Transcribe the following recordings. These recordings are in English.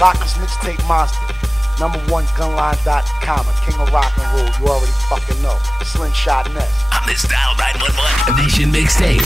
Lockers mixtape monster. Number one gunline.com. King of rock and roll. You already. Slingshot Ness. On this dial 911 Nation mixtape.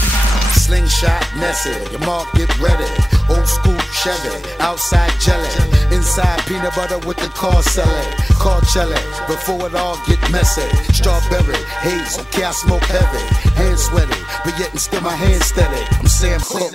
Slingshot Nessie, your mark get ready. Old school Chevy, outside jelly, inside peanut butter with the car selling. Car jelly, before it all get messy. Strawberry, haze, okay I smoke heavy. Hands sweaty, but yet and still my hands steady. I'm Sam Cooke,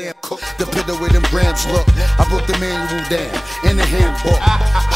the pitter with them grams look. I wrote the manual down in the handbook.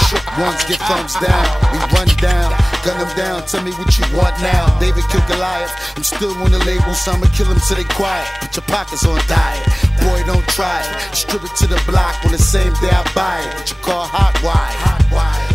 Shook ones get thumbs down, we run down, gun them down. Tell me what you want now. David killed Goliath, I'm still on the label, so I'ma kill him till they quiet. Put your pockets on diet, boy don't try it. Strip it to the block on the same day I buy it. What you call hot wide.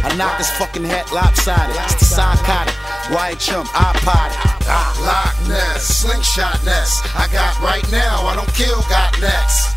I knock his fucking hat lopsided. It's the psychotic. White chump, iPod. Ah, Loch Ness, slingshot Ness. I got right now, I don't kill, got next.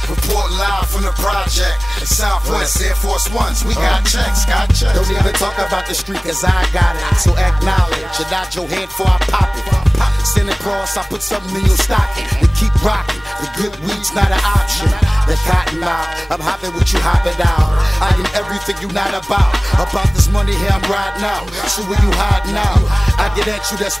Report live from the project. Southwest Air Force Ones, we got checks, got checks. Don't even talk about the street, cause I got it. So acknowledge, and nod your head before I pop it. Santa Claus, I put something in your stocking. And keep rocking. The good weed's not an option. The cotton mouth, I'm hopping with you, hopping out. I am everything you not about. About this money here, I'm riding out. So where you hiding now, I get at you, that's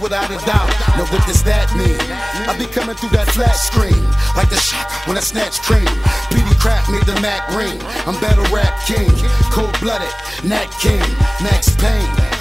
without a doubt. Now what does that mean? I be coming through that flat screen, like the shot when I snatch cream. PD crap made the Mac ring. I'm battle rap king, cold blooded, Nat King, Max Payne.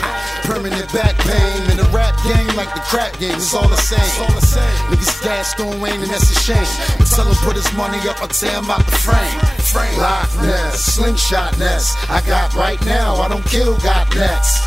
Permanent back pain in the rap game, like the crap game, it's all the same. It's all the same. Niggas gas Stone Wayne, and that's a shame. But tell him put his money up, I tear him out the frame. Frame. Loch Ness, slingshot Ness. I got right now, I don't kill, got next.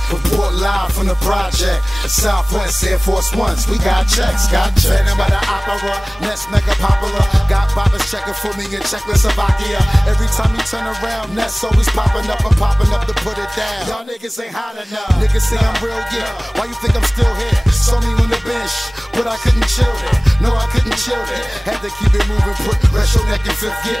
Report live from the project. Southwest Air Force Ones, we got checks, got checks. Better by the opera, Ness mega popular. Got bobbers checking for me in Czechoslovakia. Every time you turn around, Ness always popping up and popping up to put it down. Y'all niggas ain't hot enough. Niggas say I'm real, yeah. Why you think I'm still here? Saw me on the bench, but I couldn't chill it. No, I couldn't chill it. Had to keep it moving, put retro neck in fifth gear.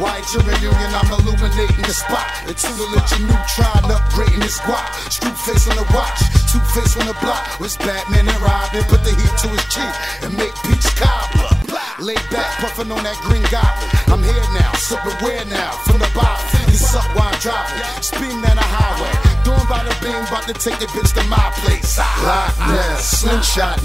White German Union, I'm illuminating the spot. It's to let your neutron upgrading this guap. Scoop face the watch, two face on the block. Was Batman and Robin, put the heat to his cheek and make peach cobbler. Lay back, puffing on that green goblin. I'm here now, sipping weird now, from the bottom. You suck while I'm driving, speeding down the highway. Doing by the bing, about to take the bitch to my place. Loch Ness, slingshot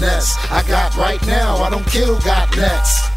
Ness. I got right now, I don't kill, got next.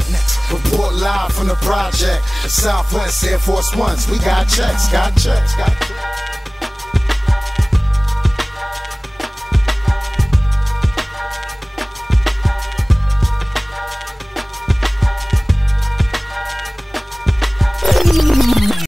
Report live from the project. Southwest Air Force Ones, we got checks, got checks, got checks.